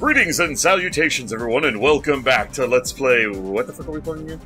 Greetings and salutations, everyone, and welcome back to Let's Play. What the fuck are we playing again?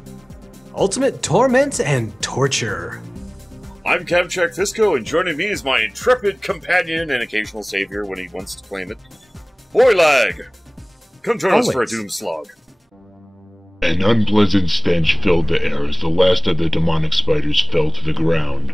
Ultimate Torment and Torture. I'm Kamchak Fisko, and joining me is my intrepid companion and occasional savior when he wants to claim it, Boylag. Come join us for a doom slog. An unpleasant stench filled the air as the last of the demonic spiders fell to the ground.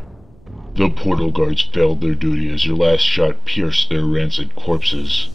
The portal guards failed their duty as your last shot pierced their rancid corpses.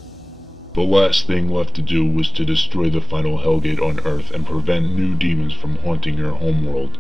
The last thing left to do was to destroy the final Hellgate on Earth and prevent new demons from haunting your homeworld.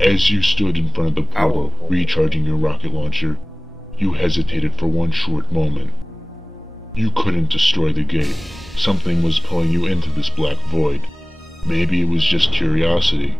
As you stood in front of the portal, recharging your rocket launcher, you hesitated for one short moment. You couldn't destroy the gate. Something was pulling you into this black void. Maybe it was just curiosity.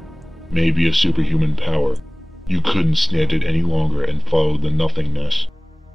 Maybe a superhuman power. You couldn't stand it any longer and followed the nothingness.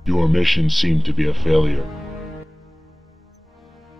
Your mission seemed to be a failure.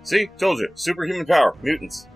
See? Told you. Superhuman power. Mutants.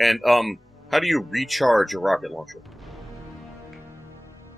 And, um, how do you recharge a rocket launcher?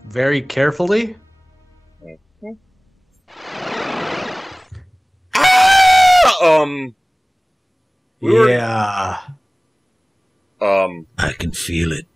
Very carefully. Um, We were- yeah. um, I can feel it.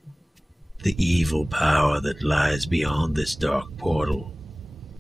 The evil power that lies beyond this dark portal.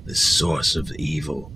The source of evil.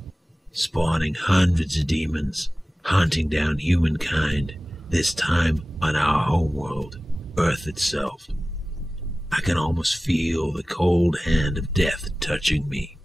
Spawning hundreds of demons, hunting down humankind, this time on our homeworld, Earth itself. I can almost feel the cold hand of death touching me,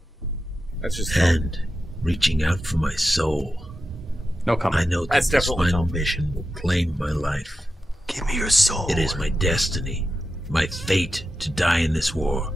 that's just and reaching out for my soul. No comment. I comment. know that That's this definitely final Tom. mission will claim my life. Give me your soul. It is my destiny, my fate to die in this war.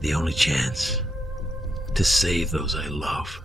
The only chance to save those I love.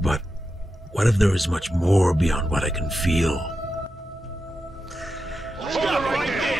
But what if there is much more beyond what I can feel?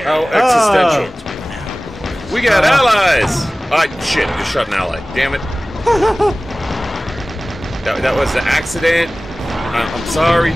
How existential. We got allies! Ah, shit, just shot an ally. Damn it. that, that was an accident. I, I'm sorry.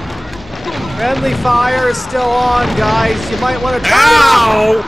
Friendly fire is still on, guys. You might want to Ow!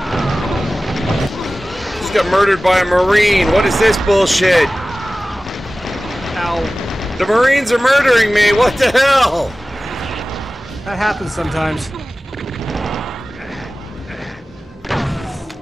Just got murdered by a Marine. What is this bullshit? Ow. The Marines are murdering me. What the hell? That happens sometimes.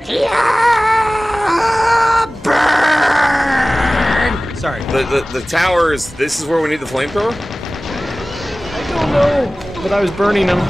Yeah! Burn! Sorry. The, the, the towers, this is where we need the flamethrower? I don't know, but I was burning them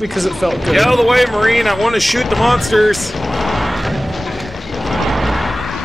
because it felt good. Get out of the way, Marine. I want to shoot the monsters.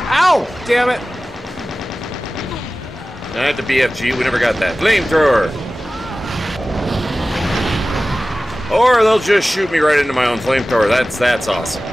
Ow! Damn it! Not the BFG. We never got that. Flamethrower. Or they'll just shoot me right into my own flamethrower. That's that's awesome.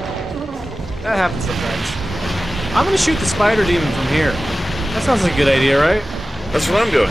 That happens sometimes. I'm gonna shoot the spider demon from here. That sounds like a good idea, right? That's what I'm doing.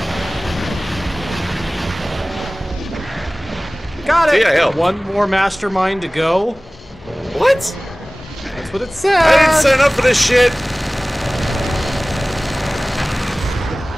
Got it. I. One more mastermind to go. What? That's what it said. I didn't sign up for this shit.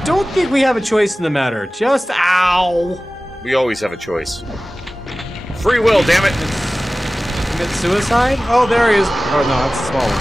Don't think we have a choice in the matter. Just ow. We always have a choice. Free will, damn it. Commit suicide? Oh, there he is. Oh no, that's a small one.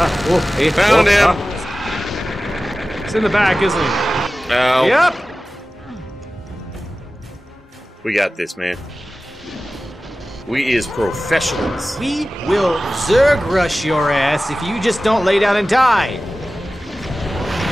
Ah, oh, hey, Found oh, him. ah. It's in the back, isn't he? Now Yep. we got this, man. We is professionals. We will Zerg rush your ass if you just don't lay down and die.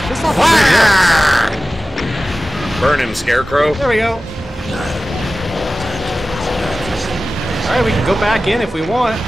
This not Burn him, Scarecrow. There we go. All right, we can go back in if we want.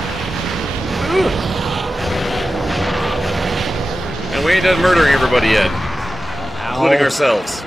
And we ain't done murdering everybody yet, including ourselves.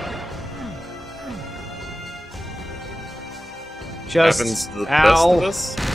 Just Happens to the ow. best of us.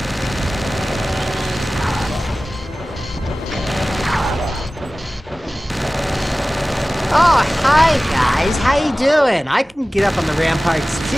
Guys. How you doing? I can get up on the ramparts too.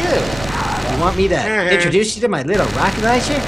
You want me to introduce you to my little rocket launcher? Say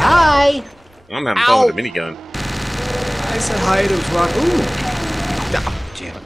hi. I'm having fun with a minigun. I said hi to his rock. Ooh. Ah, damn it.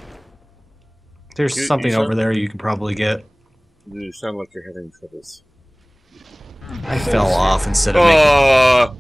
There's You- you something saw- over there you can probably get. You sound like you're having troubles. I fell off instead of making. Uh,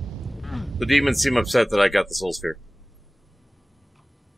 the demons seem upset that I got the soul sphere.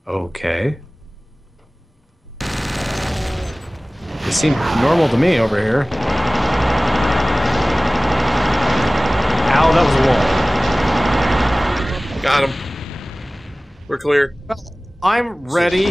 Okay. It seemed normal to me over here. Ow, that was a wall. Got him. We're clear. I'm ready.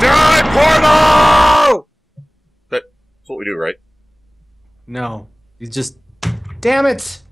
Die, portal! That's what we do, right? No. You just. Damn it!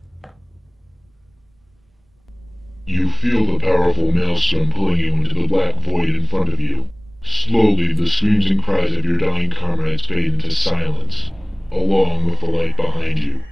You feel the powerful maelstrom pulling you into the black void in front of you. Slowly, the screams and cries of your dying comrades fade into silence, along with the light behind you.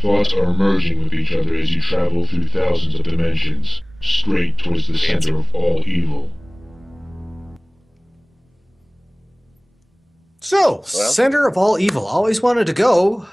Thoughts are merging with each other as you travel through thousands of dimensions, straight towards the center of all evil. So, center of all evil. Always wanted to go.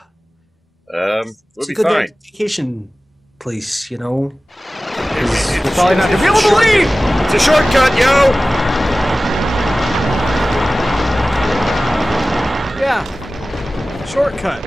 Um, It's we'll a be good fine. vacation place, you know. It's, We're probably not gonna be able to leave! It's a shortcut, yo! Yeah. Shortcut.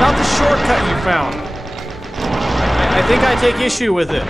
Not the shortcut you found. I, I think I take issue with it.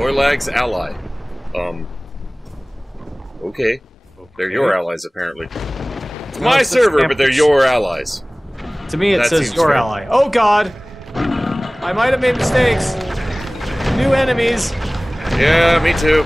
Orlag's ally. Um. Okay. They're your allies, apparently. It's No, my it's server, but they're your allies. To me, it That says your fair. ally. Oh God! I might have made mistakes. New enemies. Yeah, me too.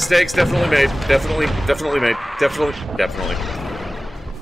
Mistakes definitely made. Definitely, definitely made. Definitely, definitely.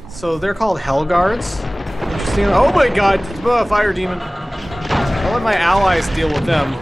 So they're called Hell Guards. Interesting. Oh my God! Fire demon. I'll let my allies deal with them.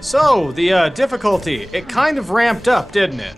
So the uh, difficulty, it kind of ramped up, didn't it?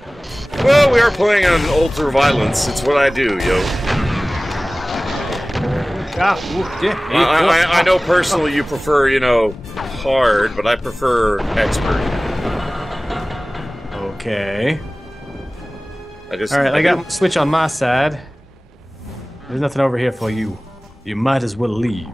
Well, we are playing on ultra violence. It's what I do, yo. Yeah. ooh, yeah. I, I, I know personally you prefer, you know, hard, but I prefer expert. Okay. I just. All right, I do. got switch on my side. There's nothing over here for you. You might as well leave.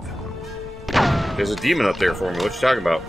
There's a demon up there for me. What you talking about?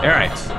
All right.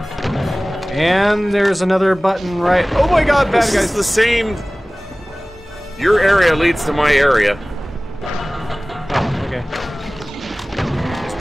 And there's another button right. Oh my God, bad This is guys. the same. Your area leads to my area.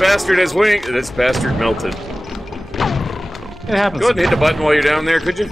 Bastard has wing. This bastard melted. It happens. Go ahead and hit the button while you're down there, could you?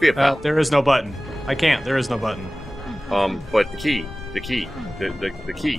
Be a Uh, there is no button. I can't. There is no button. Um, but the key, the key, the, the, the key.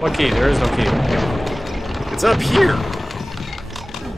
What key? There is no key. It's up here.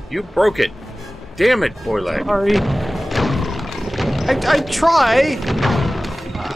You broke it. Damn it, Boylag. Sorry. I, I try.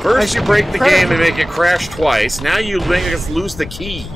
First I- you break the Credit- game and make it crash twice. Now you make us lose the key.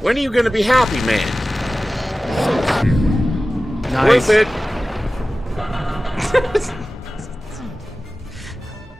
When are you gonna be happy, man? Nice. Worth it.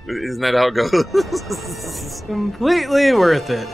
Isn't that how it goes? Completely worth it.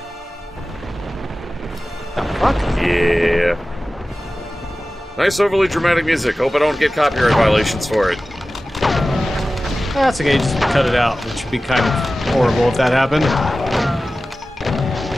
The fuck? yeah. Nice overly dramatic music. Hope I don't get copyright violations for it. That's okay. Just cut it out, which would be kind of horrible if that happened.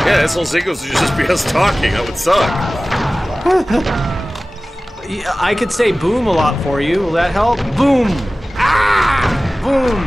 Yeah, this whole sequence would just be us talking. That would suck. Yeah, I could say boom a lot for you. Will that help? Boom! Ah! Boom!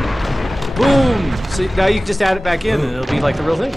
Boom! So now you can just add it back in and it'll be like the real thing.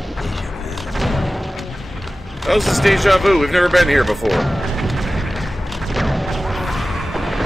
That was this deja vu. We've never been here before.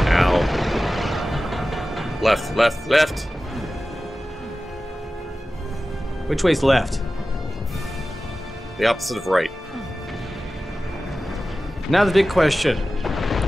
Ow. Left, left, left. Which way's left? The opposite of right. Now the big question.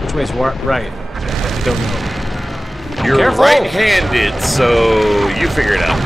Which way's wa- right? I don't know. You're Careful! right-handed, so you figure it out.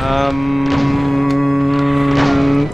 Um.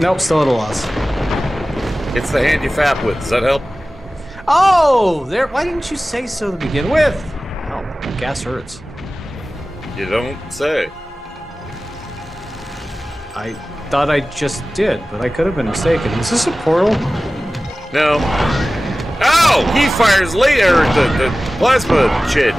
Nope, still at a loss. It's the hand you fap with. Does that help? Oh, there. Why didn't you say so to begin with? Oh, gas hurts. You don't say. I thought I just did, but I could have been mistaken. Is this a portal? No. Ow! He fires later. The, the plasma shit.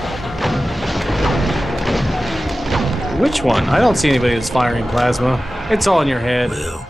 Which one? I don't see anybody that's firing plasma. It's all in your head. Well,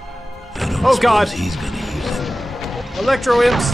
I don't Oh, God. suppose he's gonna use it. Electro imps.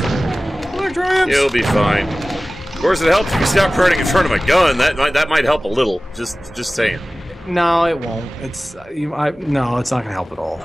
Electro imps. You'll be fine. Of course, it helps if you stop running in front of a gun. That might that might help a little. Just just saying. No, it won't. It's uh, you, I, no, it's not gonna help at all.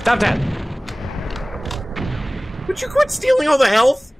Stop that. Would you quit stealing all the health?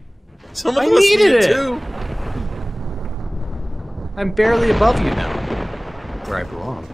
Some of I us needed need it. too. I'm barely above you now. Where I belong.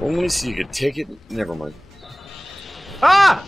Well, let me see. You could take it. Never mind. Ah!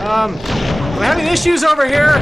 Um, I'm having issues over here.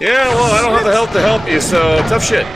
Yeah, well, I don't have the help to help you, so tough shit.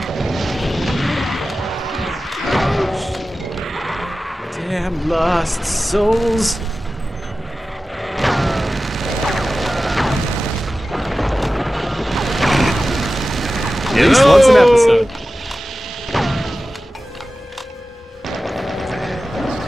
Damn lost souls. You At least know, once an episode.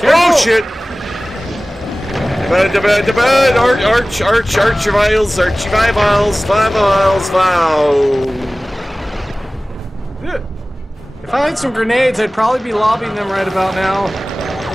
Oh shit! Arch, arch, arch, archiviles, archiviles, files, files. If I had some grenades, I'd probably be lobbing them right about now.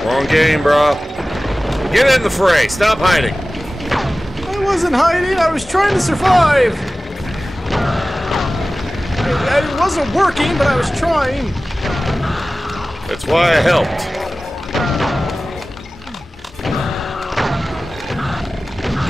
Wrong game, bro. Get in the fray. Stop hiding. I wasn't hiding, I was trying to survive. It, it wasn't working, but I was trying. That's why I helped.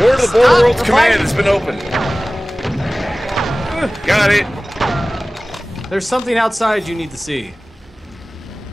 Door to the Border Stop Worlds the Command has been opened. Got it. There's something outside you need to see.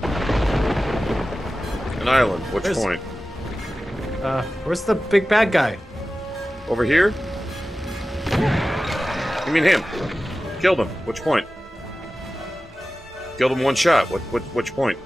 An island. Which Where's- point? Uh, where's the big bad guy? Over here? You mean him? Killed him. Which point? Killed him one shot. What? What? Which point?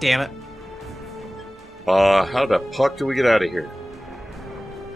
Damn it. Uh, how the fuck do we get out of here?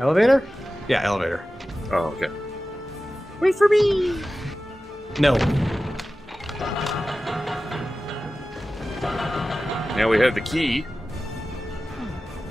Elevator? Yeah, elevator. Oh, okay. Wait for me. No. Now we have the key.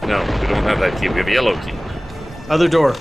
No, we don't have that key. We have a yellow key. Other door.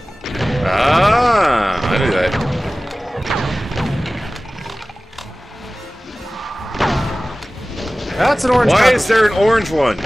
Ah, I knew that. That's an orange Why copper. is there an orange one?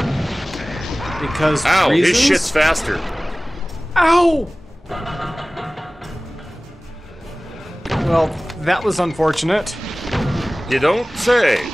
Because Ow, reasons? his shit's faster. Ow! Well, that was unfortunate. You don't say.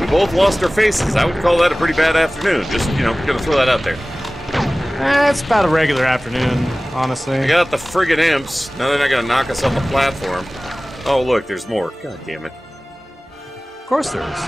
We both lost our faces. I would call that a pretty bad afternoon. Just, you know, gonna throw that out there. Eh, it's about a regular afternoon, honestly. I got the friggin' imps. Now they're not gonna knock us off the platform. Oh, look, there's more. God damn it. Of course there is.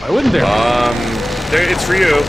Why wouldn't there? Um, there, it's for you.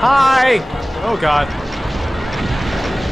Hi! Oh god.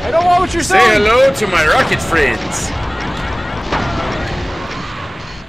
I don't want what you're Say saying! Say hello to my rocket friends.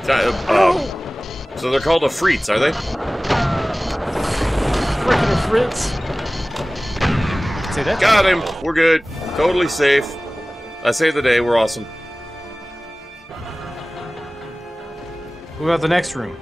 Uh, uh, so they're called a Freets, are they? Frickin' Fritz. Say that. Got him. We're good. Totally safe. I saved the day. We're awesome. What about the next room?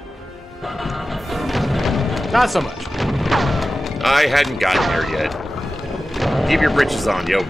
Not so much. I hadn't gotten there yet. Keep your britches on, yo.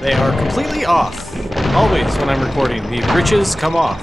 They are completely off. Always when I'm recording, the britches come off.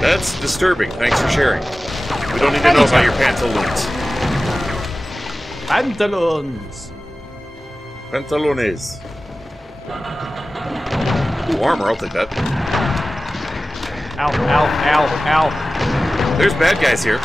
That's disturbing. Thanks for sharing. We don't need to know about your pantaloons. Pantaloons. Pantalones. Ooh, armor. I'll take that. Ow, ow, ow, ow. There's bad guys here.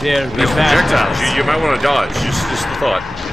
There, There's projectiles. You, you might want to dodge. Just, just a thought.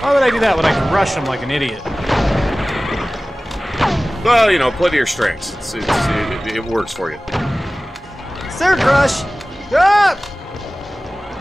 Why would I do that when I can rush them like an idiot? Well, you know, play to your strengths. It's, it's, it, it works for you. Zerg rush! Ah!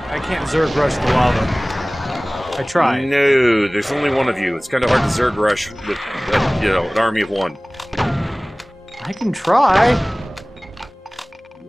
I can't Zerg rush the lava. I tried. No, there's only one of you. It's kind of hard to Zerg rush with, uh, you know, an army of one. I can try.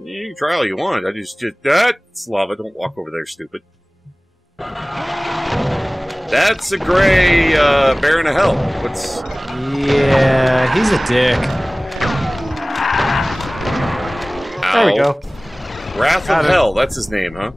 You can try all you want. I just, just that's lava. Don't walk over there, stupid. That's a gray uh, Baron of Hell. What's Yeah, he's a dick. There we go. Wrath Got of it. Hell. That's his name, huh?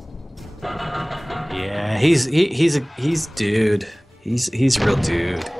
Yeah, he's he, he's a he's dude. He's he's a real dude.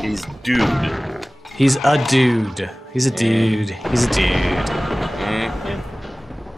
He's dude. He's a dude. He's a dude. He's a dude.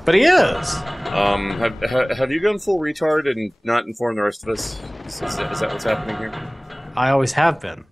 But he is. Um, have, ha, have you gone full retard and not informed the rest of us? Is, is that, is that what's happening here? I always have been.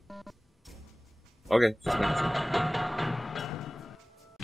Okay, just making sure.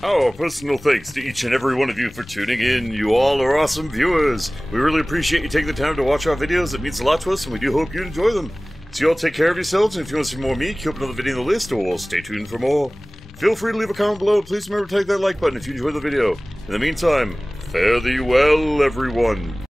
Our personal thanks to each and every one of you for tuning in. You all are awesome viewers. We really appreciate you taking the time to watch our videos. It means a lot to us, and we do hope you enjoy them. So you all take care of yourselves, and if you want to see more of me, keep up another video on the list, or stay tuned for more. Feel free to leave a comment below. Please remember to click that like button if you enjoyed the video. In the meantime, fare thee well, everyone.